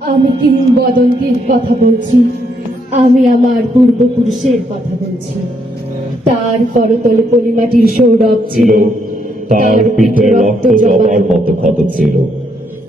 আমি কিংবদন্তির কথা বলছি? আমি আমার পূর্বপুরুষের কথা বলছি। তার করতলে পলিমাটির সৌরভ ছিল। তার পিঠে রক্ত জবার মতো ক্ষত ছিল।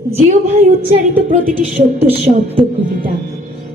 জিও ভাই উচ্চারিত প্রতিটি সত্য শব্দ কবিতা।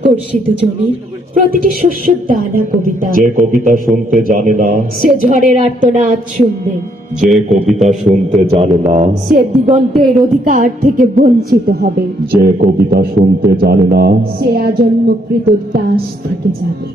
কর্ষিত জমির প্রতিটি শস্য দানা কবিতা। যে কবিতা শুনতে জানে না সে ঝড়ের আর্তনাদ শুনবে। যে কবিতা শুনতে জানে না সে দিগন্তের অধিকার থেকে বঞ্চিত হবে। যে কবিতা শুনতে জানে না সে আজন্মকৃত দাস থেকে যাবে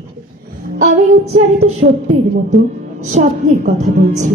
আমি উচ্চারিত সত্যের মতো স্বপ্নের কথা বলছি।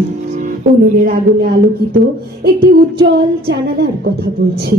উনুনের আগুনে আলোকিত একটি উজ্জ্বল জানালার কথা বলছি।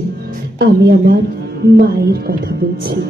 আমি আমার মায়ের কথা বলছি।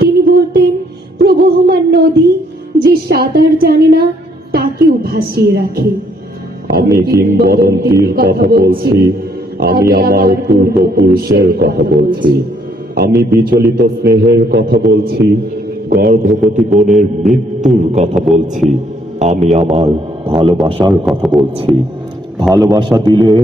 তিনি বলতেন প্রবহমান নদী যে সাঁতার জানে না তাকেও ভাসিয়ে রাখে। আমি কিংবদন্তির কথা বলছি আমি আমার পূর্বপুরুষের কথা বলছি। আমি বিচলিত স্নেহের কথা বলছি গর্ভবতী বোনের মৃত্যুর কথা বলছি। আমি আমার ভালোবাসার কথা বলছি। ভালোবাসা দিলে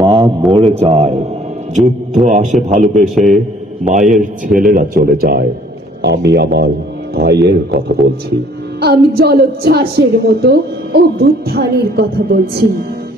মা মরে যায় যুদ্ধ আসে ভালোবেসে মায়ের ছেলেরা চলে যায়। আমি আমার ভাইয়ের কথা বলছি। আমি জলোচ্ছ্বাসের মতো অভ্যুত্থানের কথা বলছি।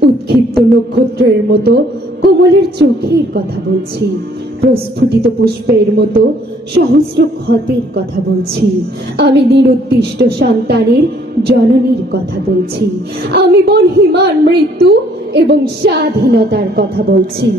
উৎক্ষিপ্ত নক্ষত্রের মতো কোমলের চোখের কথা বলছি। প্রস্ফুটিত পুষ্পের মতো সহস্র ক্ষতের কথা বলছি। আমি নিরুদ্দিষ্ট সন্তানের জননীর কথা বলছি। আমি বনহিমার মৃত্যু এবং স্বাধীনতার কথা বলছি।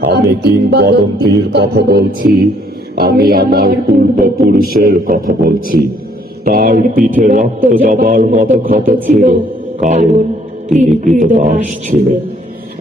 আমি কিংবদন্তির কথা বলছি। আমি আমার পূর্বপুরুষের কথা বলছি। তার পিঠে রক্ত যাবার মতো ক্ষত ছিল, কারণ তিনি কৃতদাস ছিলেন।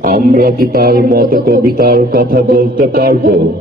আমরা কি তার মতো কবিতার কথা বলতে পারব?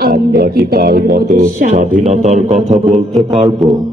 আমরা কি তার মতো স্বাধীনতার কথা বলতে পারব?